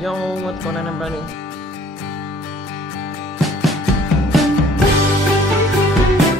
Yo, what's going on, everybody?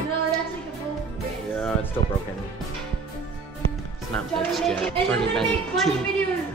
No, that's like a bowl. Yeah, it's still broken. It's not fixed yet. It's already been two,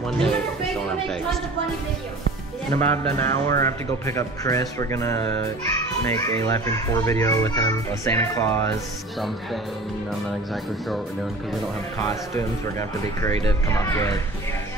one day. It's still not fixed. In about an hour, I have to go pick up Chris. We're gonna make a Laughing 4 video with him. A Santa Claus, something. I'm not exactly sure what we're doing because we don't have costumes. We're gonna have to be creative, come up with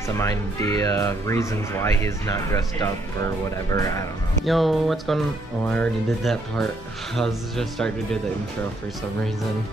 some idea, reasons why he's not dressed up or whatever. I don't know. Yo, what's going on? Oh, I already did that part. I was just starting to do the intro for some reason.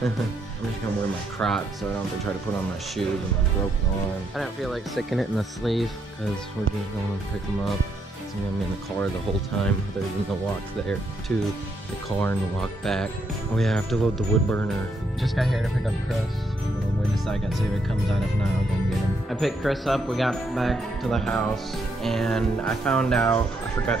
I'm just gonna wear my Crocs so I don't have to try to put on my shoes and my broken arm. I don't feel like sticking it in the sleeve because we're just going to pick them up. So I'm gonna be in the car the whole time other than the walk there to the car and the walk back. Oh yeah, I have to load the wood burner. Just got here to pick up Chris. I'm wait a second, see if it comes out. If not, I'll go and get him. I picked Chris up, we got back to the house, and I found out I forgot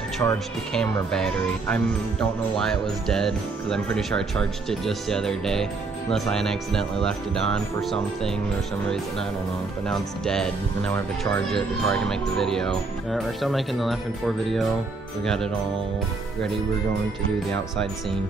to charge the camera battery. I don't know why it was dead, because I'm pretty sure I charged it just the other day. Unless I accidentally left it on for something or some reason, I don't know. But now it's dead, and now I have to charge it before I can make the video. Alright, we're still making the Laughing 4 video. We got it all ready. We're going to do the outside scene.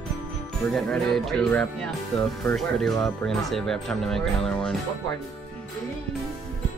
We're getting ready to wrap Yeah. the first video up. We're gonna see if we have time to make another one. What party?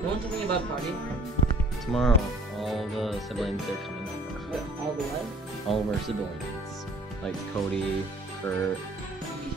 No one told me about party. Tomorrow, all the siblings are coming over. All the what? All of our siblings. Like Cody, Kurt,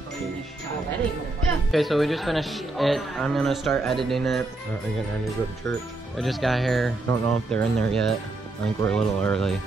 Keish. That ain't no party. Okay, so we just finished it. I'm gonna start editing it. Uh, I'm getting ready to go to church. I just got here. Don't know if they're in there yet. I think we're a little early.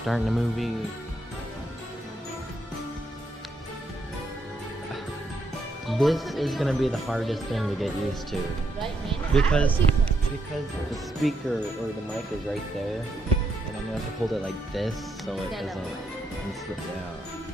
Starting the movie. This is gonna be the hardest thing to get used to because because the speaker or the mic is right there, and I'm gonna have to hold it like this so it doesn't slip out.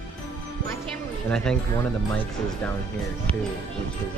My camera. And I think one of the mics is down here too, which is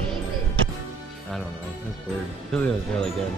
uh, I don't know. That's weird. Billy was really good.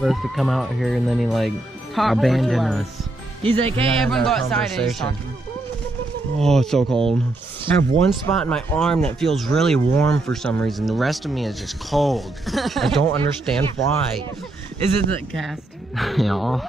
Let us to come out here and then he like Talk abandoned us. He's like, hey, everyone go that outside and he's talking. Oh, it's so cold. I have one spot in my arm that feels really warm for some reason. The rest of me is just cold. I don't understand why. Is it the cast? yeah.